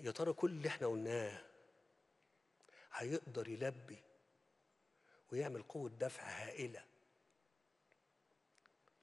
يا ترى كل اللي إحنا قلناه هيقدر يلبي ويعمل قوة دفع هائلة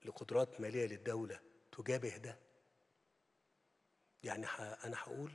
لقدرات مالية للدولة تجابه ده؟ يعني أنا هقول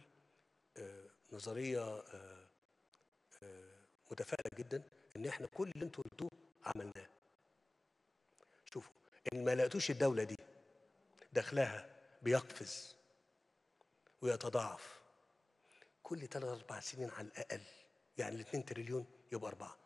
آه، نظرية آه، آه، متفائلة جدا إن إحنا كل اللي أنتوا قلتوه عملناه. شوفوا إن ما لقيتوش الدولة دي دخلها بيقفز ويتضاعف. كل ثلاث أربع سنين على الأقل يعني ال 2 تريليون يبقى أربعة.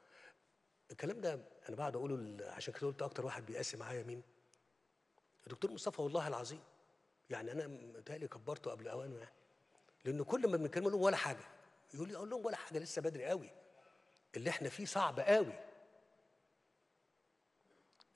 الكلام ده أنا بعد أقوله عشان كده قلت أكتر واحد بيقاسي معايا مين؟ الدكتور مصطفى والله العظيم. يعني أنا متهيألي كبرته قبل أوانه يعني. لأن كل ما بنتكلم لهم ولا حاجة. يقول لي أقول لهم ولا حاجة لسه بدري قوي. اللي إحنا فيه صعب قوي.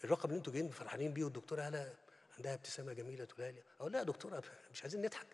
الرقم اللي أنتوا جايين فرحانين بيه والدكتورة هلا عندها ابتسامة جميلة تقولها لي. أقول لها يا دكتورة مش عايزين نضحك.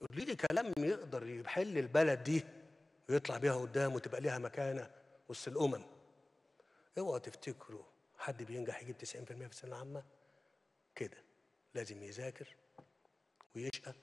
قولي لي كلام يقدر يحل البلد دي ويطلع بيها قدام وتبقى ليها مكانة وسط الأمم. اوعوا تفتكروا حد بينجح يجيب 90% في الثانوية العامة؟ كده. لازم يذاكر ويشقى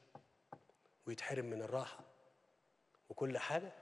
ويتحرم من الراحة وكل حاجة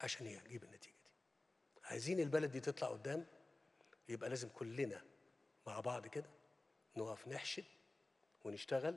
عشان يجيب النتيجة دي. عايزين البلد دي تطلع قدام؟ يبقى لازم كلنا مع بعض كده نقف نحشد ونشتغل